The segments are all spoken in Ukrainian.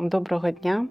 Доброго дня.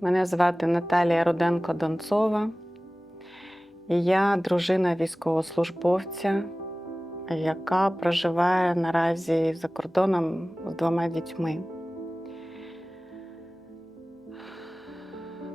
Мене звати Наталія Руденко Донцова. І я дружина військовослужбовця, яка проживає наразі за кордоном з двома дітьми.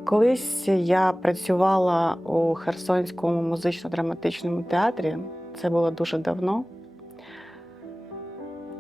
Колись я працювала у Херсонському музично-драматичному театрі. Це було дуже давно.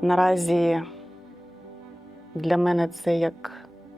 Наразі для мене це як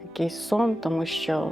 якийсь сон, тому що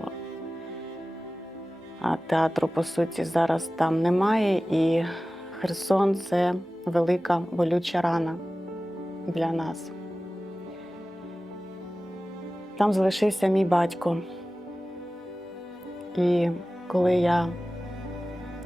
театру, по суті, зараз там немає, і Херсон це велика болюча рана для нас. Там залишився мій батько. І коли я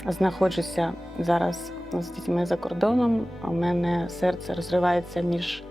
знаходжуся зараз з дітьми за кордоном, у мене серце розривається між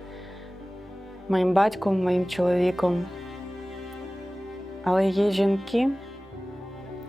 моїм батьком, моїм чоловіком. Але є жінки,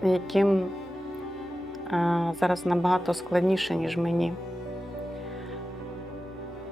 яким зараз набагато складніше, ніж мені.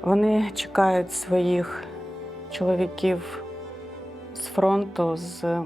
Вони чекають своїх чоловіків з фронту, з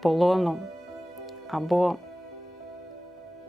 полону, або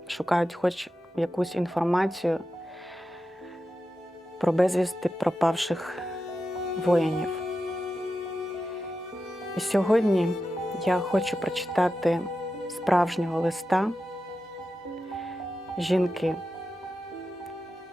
шукають хоч якусь інформацію про безвісти пропавших воїнів. І сьогодні я хочу прочитати справжнього листа жінки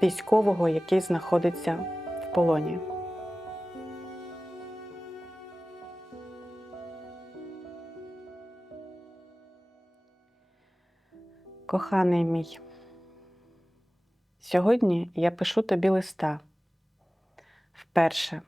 військового, який знаходиться в полоні. Коханий мій, сьогодні я пишу тобі листа вперше.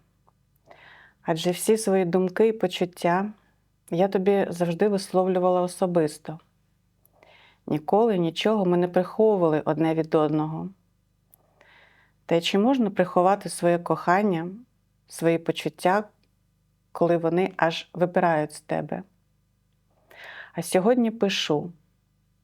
Адже всі свої думки і почуття я тобі завжди висловлювала особисто. Ніколи нічого ми не приховували одне від одного. Та чи можна приховати своє кохання, свої почуття, коли вони аж випирають з тебе? А сьогодні пишу,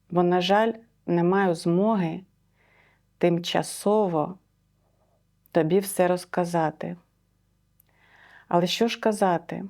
бо, на жаль, не маю змоги тимчасово тобі все розказати. Але що ж казати,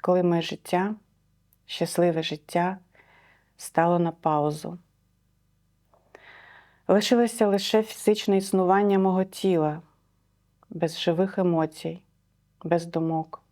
коли моє життя, щасливе життя, стало на паузу? Лишилося лише фізичне існування мого тіла, без живих емоцій, без думок,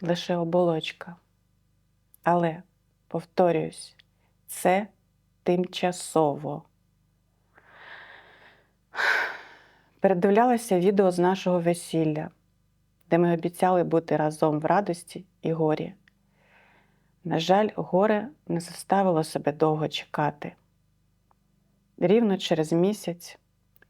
лише оболочка. Але, повторююсь, це тимчасово. Передивлялася відео з нашого весілля де ми обіцяли бути разом в радості і горі. На жаль, горе не заставило себе довго чекати. Рівно через місяць,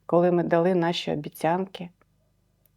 коли ми дали наші обіцянки,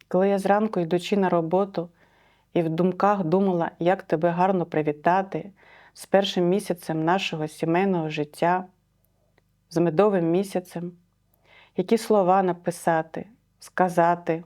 коли я зранку, йдучи на роботу, і в думках думала, як тебе гарно привітати з першим місяцем нашого сімейного життя, з медовим місяцем, які слова написати, сказати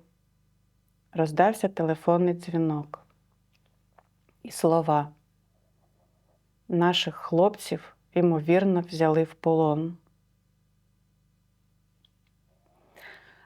роздався телефонний дзвінок. І слова наших хлопців, ймовірно, взяли в полон.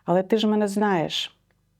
Але ти ж мене знаєш,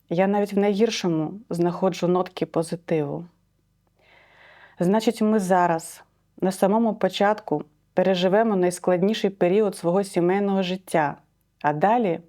я навіть в найгіршому знаходжу нотки позитиву. Значить, ми зараз, на самому початку, переживемо найскладніший період свого сімейного життя, а далі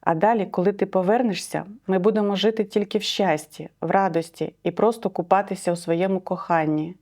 а далі, коли ти повернешся, ми будемо жити тільки в щасті, в радості і просто купатися у своєму коханні.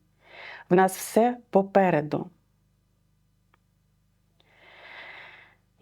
В нас все попереду.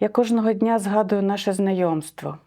Я кожного дня згадую наше знайомство,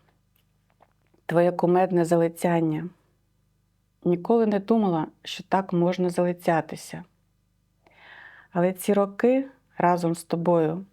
твоє кумедне залицяння. Ніколи не думала, що так можна залицятися. Але ці роки разом з тобою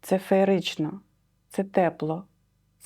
це феєрично, це тепло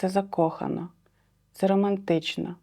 це закохано, це романтично,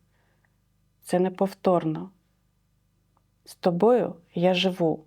це неповторно. З тобою я живу.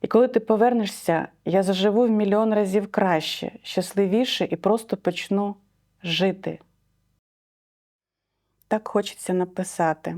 І коли ти повернешся, я заживу в мільйон разів краще, щасливіше і просто почну жити. Так хочеться написати.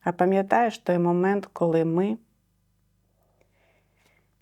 А пам'ятаєш той момент, коли ми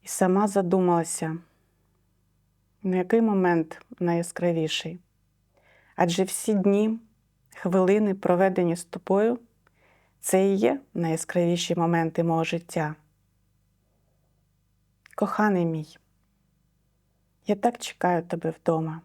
і сама задумалася, на який момент найяскравіший? Адже всі дні, хвилини, проведені з тобою, Це і є найяскравіші моменти мого життя. Коханий мій, я так чекаю тебе вдома.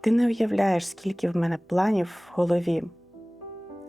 Ти не уявляєш, скільки в мене планів в голові,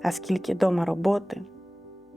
а скільки дома роботи.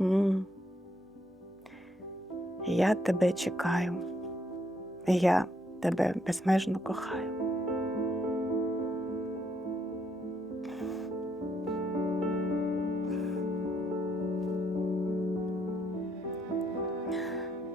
м Я тебе чекаю. Я тебе безмежно кохаю.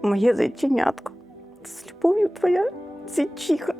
Моє зайченятко, з любов'ю твоя зайчиха.